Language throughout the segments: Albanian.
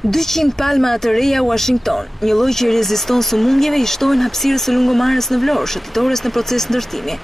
Dyqind palma të reja Uashington, një lloj që i reziston sëmundjeve i shtohen hapësirës së Lungomarës në Vlorë, shëtitores në proces ndërtimi.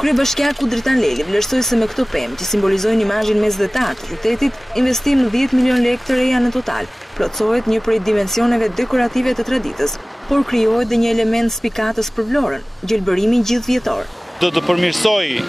Kryebashkiaku Dritan Leli vlerësoi se me këto pemë, që simbolizojnë imazhin mesdhetar të qytetit, investim dhjetë milionë lekë të reja në total, plotësohet një prej dimensioneve dekorative të traditës, Por krijohet dhe një element spikatës për Vlorën, gjelbërimi gjithëvjetor. Do të përmirësojë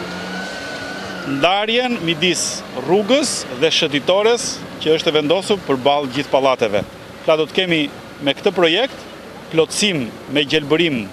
ndarjen midis rrugës dhe shëtitores që është e vendosur përballë gjithë pallateve. Pra do të kemi me këtë projekt plotësim me gjelbërim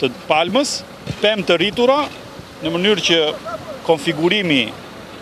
të palmës, pemë të rritura, në mënyrë që konfigurimi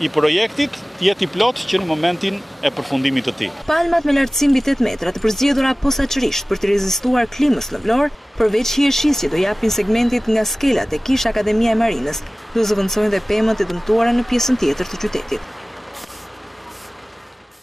i projektit të jetë i plotë që në momentin e përfundimit të tij. Palmat me lartësi mbi tetë metra të përzgjedhura posaçërisht për t'i rezistuar klimës në Vlorë, përveç hijeshisë që do japin segmentit nga skela tek ish-Akademia e Marinës, do zëvendësojnë dhe pemët e dëmtuara në pjesën tjetër të qytetit.